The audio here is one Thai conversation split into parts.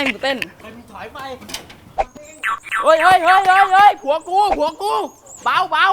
ต้นกูเต้นเฮ้ยมึงถอยไปเฮ้ยเฮ้ยเฮ้ยเฮ้ยเฮ้ยผัวกูผัวกูเบาเบา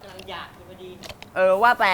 กำลังอยากอยู่พอดีเออว่าแต่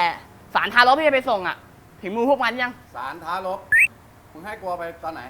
สารทารกพี่จะไปส่งอะ ถึงมือพวกมันยัง สารท้าลบมึงให้กลัวไปตอนไหน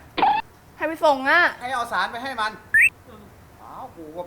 ให้ไปส่งอะ ให้เอาสารไปให้มันอ้าวกูก็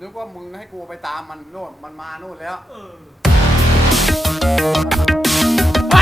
นึกว่ามึงให้กูไปตามมันโน่นมันมาโน่นแล้ว เออ ไป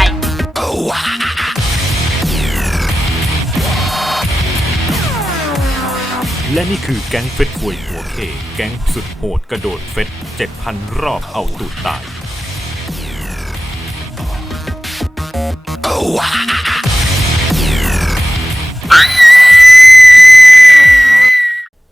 และนี่คือแก๊งเฟสป่วยหัวเค แก๊งสุดโหดกระโดดเฟส7,000 รอบเอาตูดตาย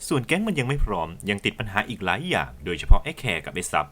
ส่วนแก๊งมันยังไม่พร้อม ยังติดปัญหาอีกหลายอย่าง โดยเฉพาะไอ้แคร์กับไอ้ซับ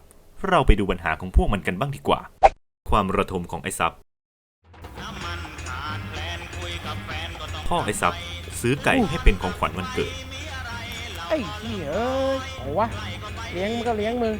เราไปดูปัญหาของพวกมันกันบ้างดีกว่า ความระทมของไอ้ซับ พ่อไอ้ซับซื้อไก่ให้เป็นของขวัญวันเกิด อ้เหี้ยเอ้ยเอาวะเลี้ยงมันก็เลี้ยงมึง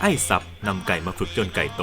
ไอ้ซับนำไก่มาฝึกจนไก่โต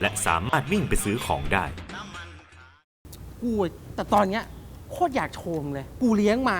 และสามารถวิ่งไปซื้อของได้ กูแต่ตอนเนี้ยโคตรอยากโชว์มึงเลย กูเลี้ยงมา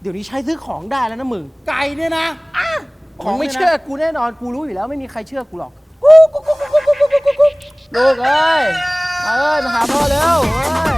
เดี๋ยวนี้ใช้ซื้อของได้แล้วนะมึง ไก่เนี่ยนะ ของไม่เชื่อกูแน่นอนกูรู้อยู่แล้วไม่มีใครเชื่อกูหรอกกูกูกูกูกูกูกูกูกูลูกเอ้ยมาเอ้ยมาหาพ่อเร็วเอ้ย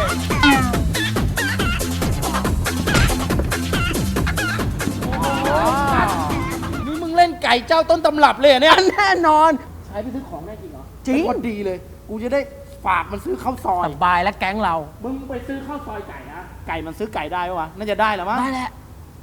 เล่นไก่เจ้าต้นตำรับเลยเหรอเนี่ยแน่นอน ใช้ไปซื้อของได้จริงเหรอจริงพอดีเลย กูจะได้ฝากมันซื้อข้าวซอย สบายและแก๊งเรามึงไปซื้อข้าวซอยไก่นะ ไก่มันซื้อไก่ได้ปะวะ น่าจะได้แหละมั้งได้แหละ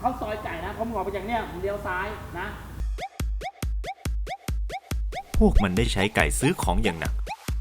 ข้าวซอยไก่นะพอมึงออกไปจากเนี่ยมึงเลี้ยวซ้ายนะ พวกมันได้ใช้ไก่ซื้อของอย่างหนัก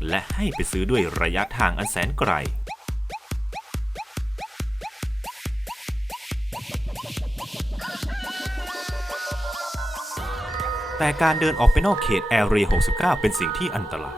และให้ไปซื้อด้วยระยะทางอันแสนไกล แต่การเดินออกไปนอกเขตแอเรีย 69 เป็นสิ่งที่อันตราย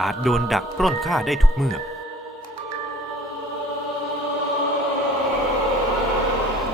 อาจโดนดักปล้นฆ่าได้ทุกเมื่อ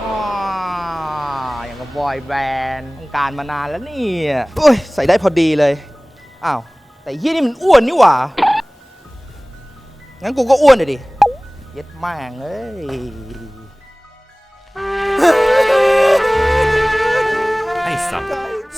อ๋ออย่างกับบอยแบนด์ต้องการมานานแล้วนี่โอ้ย ใส่ได้พอดีเลย อ้าว แต่ยี่นี่มันอ้วนนี่หว่า งั้นกูก็อ้วนเลยดิ เย็ดแม่งเอ้ย ไอ้สับ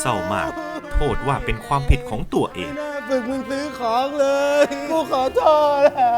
เศร้ามาก โทษว่าเป็นความผิดของตัวเอง น่าฝึกมึงซื้อของเลย กูขอโทษนะ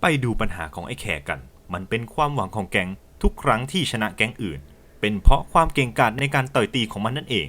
ไปดูปัญหาของไอ้แขกกัน มันเป็นความหวังของแก๊งทุกครั้งที่ชนะแก๊งอื่น เป็นเพราะความเก่งกาจในการต่อยตีของมันนั่นเอง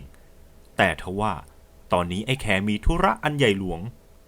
แต่ทว่า ตอนนี้ไอ้แขมีธุระอันใหญ่หลวง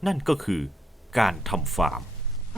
นั่นก็คือการทำฟาร์ม เ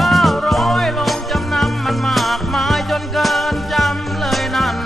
ก้าร้อยลงจำนำมันมากมายจนเกินจำเลยนั่น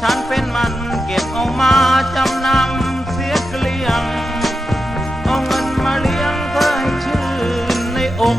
ฉันเป็นมันเก็บเอามาจำนำเสียเกลี้ยง เอาเงินมาเลี้ยงเธอให้ชื่นในอก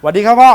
สวัสดีครับพ่อ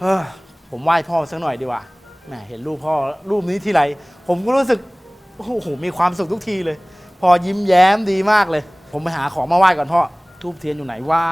เฮ้อผมไหว้พ่อสักหน่อยดีกว่าแหมเห็นรูปพ่อรูปนี้ทีไร ผมก็รู้สึก โอ้โห มีความสุขทุกทีเลย พอยิ้มแย้มดีมากเลย ผมไปหาของมาไหว้ก่อนพ่อทูบเทียนอยู่ไหนว่า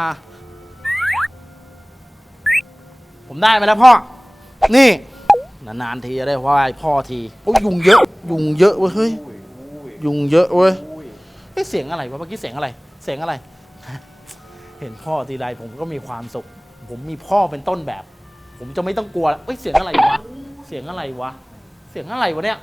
ผมได้มาแล้วพ่อ นี่ นานๆทีจะได้ไหว้พ่อทีโอ้ยยุงเยอะ ยุงเยอะเว้ยเฮ้ยยุงเยอะเว้ยเอ๊ะเสียงอะไรวะเมื่อกี้เสียงอะไร เสียงอะไร เห็นพ่อทีไรผมก็มีความสุข ผมมีพ่อเป็นต้นแบบ ผมจะไม่ต้องกลัวแล้วเอ้ยเสียงอะไรวะ เสียงอะไรวะ เสียงอะไรวะเนี่ย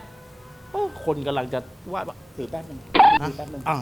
โอ้คนกำลังจะว่าถือแป๊บนึง นึงอ่า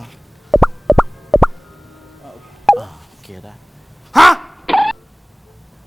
อ่าโอเคได้ฮะ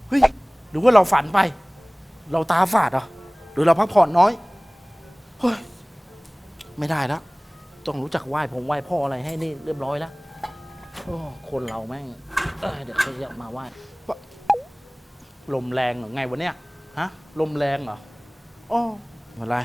เฮ้ยหรือว่าเราฝันไป เราตาฝาดเหรอหรือเราพักผ่อนน้อยเฮ้ยไม่ได้แล้วต้องรู้จักไหว้ผมไหว้พ่ออะไรให้นี่เรียบร้อยแล้วโอ้คนเราแม่งเอ้ยเดี๋ยวเขาจะมาไหว้ปะลมแรงเหรอไงวะเนี่ยฮะลมแรงเหรอโอ้อะไร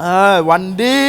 เออวันดี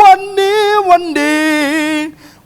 วันนี้วันดี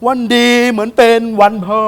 วันดีเหมือนเป็นวันพ่อ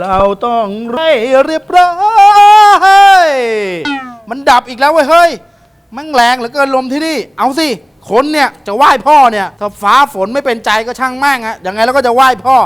เราต้องไร่เรียบร้อยมันดับอีกแล้วเว้ยเฮ้ยมั่งแรงเหลือเกินลมที่นี่ เอาสิ คนเนี่ยจะไหว้พ่อเนี่ย ถ้าฟ้าฝนไม่เป็นใจก็ช่างแม่งอะยังไงเราก็จะไหว้พ่อ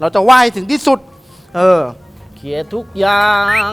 เราจะไหว้ถึงที่สุด เออเคียร์ทุกอย่าง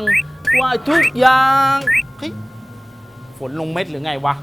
ไหว่าทุกอย่างเฮ้ยฝนลงเม็ดหรือไงวะ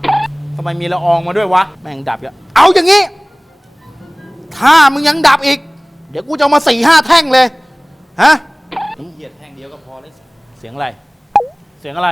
ทำไมมีละอองมาด้วยวะ แม่งดับอีกแล้วเอาอย่างนี้ ถ้ามึงยังดับอีก เดี๋ยวกูจะเอามาสี่ห้าแท่งเลย ฮะ เหยียดแท่งเดียวก็พอเลย เสียงอะไร เสียงอะไร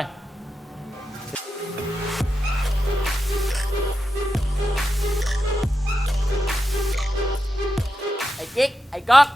ไอ้กิ๊ก ไอ้ก๊อก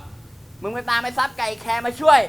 มึงไปตามไอ้ซับไก่แคร์มาช่วย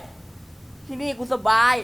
ที่นี่กูสบาย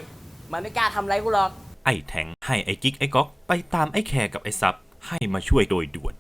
มันไม่กล้าทำอะไรกูหรอก ไอ้แทงให้ไอ้กิ๊กไอ้ก๊อกไปตามไอ้แคร์กับไอ้ซับ ให้มาช่วยโดยด่วน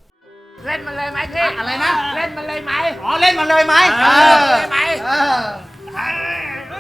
เล่นมันเลยไหมพี่อะไรนะ เล่นมันเลยไหมอ๋อเล่นมันเลยไหมเออเลยไหมเออ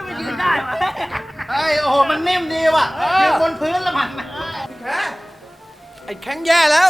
ไม่ยืนได้วะเฮ้ยโอ้โหมันนิ่มดีว่ะยืนบนพื้นแล้วมันไอ้แข้งแย่แล้ว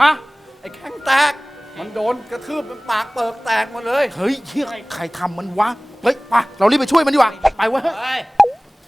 ฮะ ไอ้แข้งแตก มันโดนกระทืบมันปากเปิกแตกหมดเลย เฮ้ยเฮียใครทำมันวะ เฮ้ยไปเรารีบไปช่วยมันดีกว่า ไปเว้ยเฮ้ย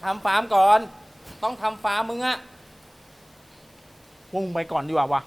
ทำฟาร์มก่อน ต้องทำฟาร์มมึงอะพวกมึงไปก่อนดีกว่าวะ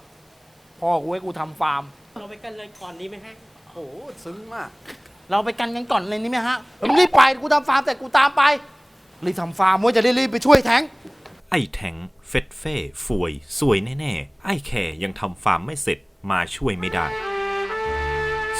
พ่อกูให้กูทำฟาร์ม เราไปกันเลยก่อนดีไหมฮะ โอ้โหซึ้งมาก เราไปกันกันก่อนเลยนี่ไหมฮะเฮ้ยมึงรีบไปกูทำฟาร์มแต่กูตามไปรีบทำฟาร์มไว้จะได้รีบไปช่วยแทงไอ้แทงเฟดเฟ่ฟวย สวยแน่ๆ ไอ้แคร์ยังทำฟาร์มไม่เสร็จมาช่วยไม่ได้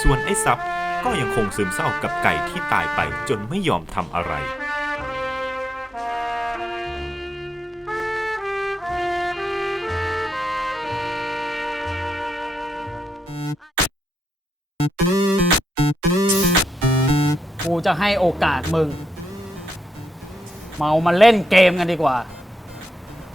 ส่วนไอ้ซับก็ยังคงซึมเศร้ากับไก่ที่ตายไปจนไม่ยอมทำอะไร กูจะให้โอกาสมึง เมามาเล่นเกมกันดีกว่า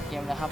เกมนะครับ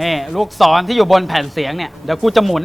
นี่ลูกศรที่อยู่บนแผ่นเสียงเนี่ย เดี๋ยวกูจะหมุน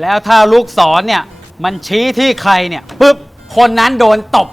แล้วถ้าลูกศรเนี่ย มันชี้ที่ใครเนี่ยปุ๊บ คนนั้นโดนตบ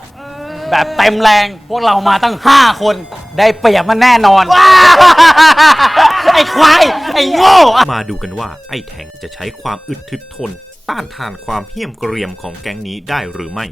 แบบเต็มแรง พวกเรามาตั้ง 5 คน ได้เปรียบมันแน่นอน ไอ้ควาย ไอ้โง่ มาดูกันว่าไอ้แทงจะใช้ความอึดถึกทน ต้านทานความเหี้ยมเกรียมของแก๊งนี้ได้หรือไม่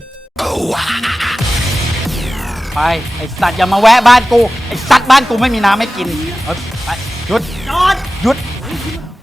ไปไอ้สัตว์อย่ามาแวะบ้านกูไอ้สัตว์บ้านกูไม่มีน้ำไม่กินเอาไปหยุดหยุด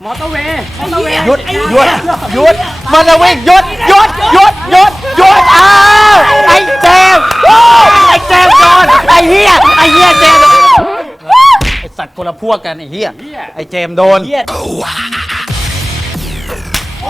มอเตอร์เวย์มอเตอร์เวย์หยุดหยุดหยุดมันจะวิ่งหยุดหยุดหยุดหยุดหยุดอ้าวไอ้เจมส์โอ้ยไอ้เจมส์โดนไอ้เหี้ยไอ้เหี้ยเจมส์ไอ้สัตว์คนละพวกกันไอ้เหี้ยไอ้เจมส์โดน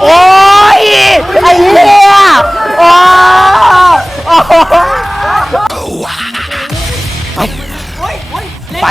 โอ้ย ไอ้เหี้ยโอ้ไป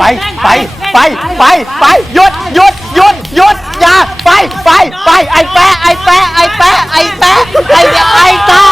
ไปไปไปไปไปหยุดหยุดหยุดหยุดอย่าไปไปไปไอ้แปะไอ้แปะไอ้แปะไอ้แปะไอ้ไอ้ตา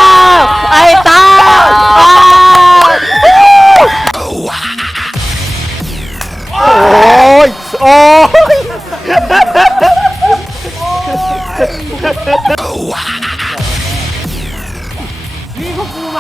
ไอ้ตาอ้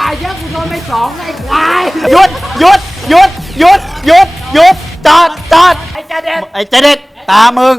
าวโอ้ยโอ้ยหยุดหยุดหยุดหยุดหยุดหยุดจอดจอดไอ้เจเด็ดไอ้เจเด็ดตามึง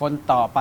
คนต่อไป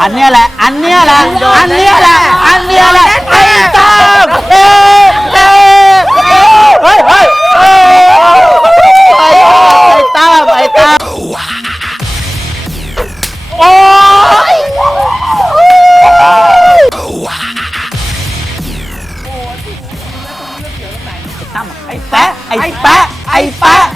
อันเนี้ยแหละ อันเนี้ยแหละ อันเนี้ยแหละ อันเนี้ยแหละไอ้ตามเอ้ยเอ้ยเอ้ยเฮ้ยเฮ้ย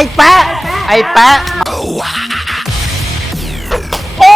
อ้แปะไอ้แปะไอ้แปะโอ้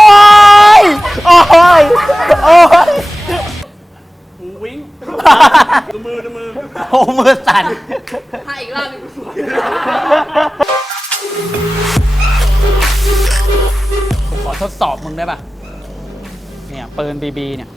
ยโอ้ยโอ้ยหูวิ่งมือมือโอ้มือสั่นให้อีกรอบหนึงกูสวยผมขอทดสอบมึงได้ป่ะ เนี่ยปืนบีบีเนี่ย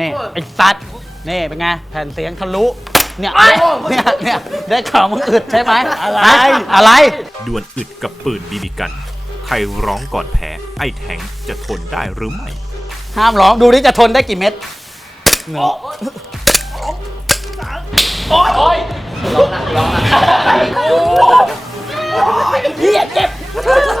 นี่ไอ้สัตว์นี่เป็นไง แผ่นเสียงทะลุ เนี่ยเนี่ยเนี่ยได้ข่าวมึงอึดใช่ไหมอะไรอะไร ดวลอึดกับปืนบีบีกัน ใครร้องก่อนแพ้ ไอ้แทงจะทนได้หรือไม่ ห้ามร้องดูนี่จะทนได้กี่เม็ดหนึ่ง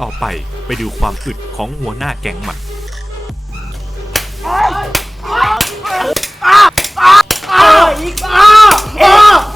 ต่อไปไปดูความอึดของหัวหน้าแก๊งมัน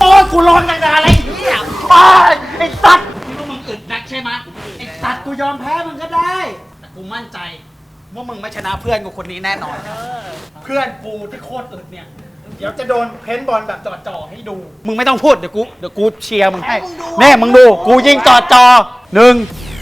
โอ้ยกูร้อนตั้งนานอะไรเนี่ยอ้ไอ้สัตว์คิดว่มึงอึดนักใช่ไหมไอ้สัตว์กูยอมแพ้มึงก็ได้ แต่กูมั่นใจว่ามึงไม่ชนะเพื่อนกูคนนี้แน่นอน เพื่อนกูที่โคตรอึดเนี่ย เดี๋ยวจะโดนเพ้นบอลแบบจ่อๆให้ดู มึงไม่ต้องพูดเดี๋ยวกูเดี๋ยวกูเชียร์มึงให้แน่มึงดู กูยิงจ่อจอๆหนึ่ง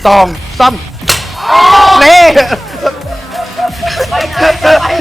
สองสามนี่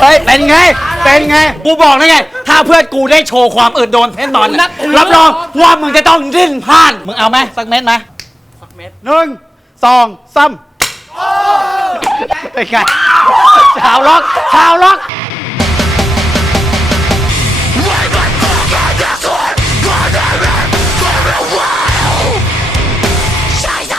เฮ้ยเป็นไง เป็นไง กูบอกแล้วไง ถ้าเพื่อนกูได้โชว์ความอึดโดนเพ้นบอลน่ะรับรองว่ามึงจะต้องดิ้นพลาดมึงเอาไหมสักเม็ดไหมสักเม็ดหนึ่งสองสามเป็นไง ชาวล็อก ชาวล็อก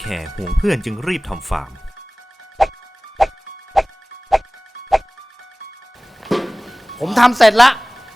แค่ห่วงเพื่อนจึงรีบทำฟาร์ม ผมทำเสร็จแล้ว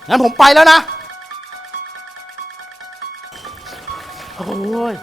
งั้นผมไปแล้วนะ โอ้ย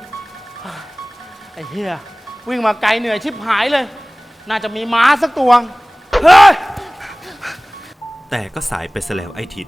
ไอ้เฮียวิ่งมาไกลเหนื่อยชิบหายเลย น่าจะมีม้าสักตัวงเฮ้ย แต่ก็สายไปซะแล้วไอ้ทิศ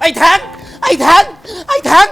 ไอ้แทงไอ้แทงไอ้แทง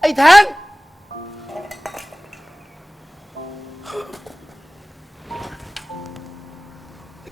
ไอ้แทง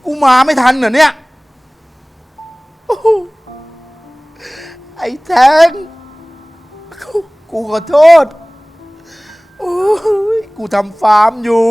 กูมาไม่ทันเหรอเนี่ยโอ้โหไอ้แทง กูกูขอโทษ โอ้ยกูทำฟาร์มอยู่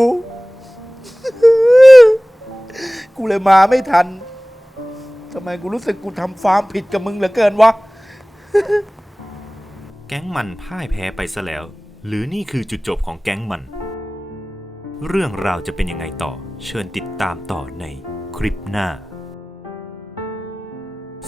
กูเลยมาไม่ทัน ทำไมกูรู้สึกกูทำฟาร์มผิดกับมึงเหลือเกินวะ แก๊งมันพ่ายแพ้ไปซะแล้ว หรือนี่คือจุดจบของแก๊งมัน เรื่องราวจะเป็นยังไงต่อ เชิญติดตามต่อในคลิปหน้า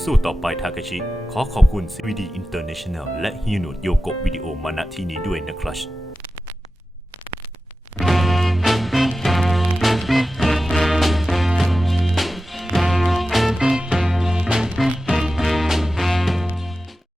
สู้ต่อไปทาเคชิ ขอขอบคุณ CVD International และฮิโนโยโกะวิดีโอมาณที่นี้ด้วยนะครับ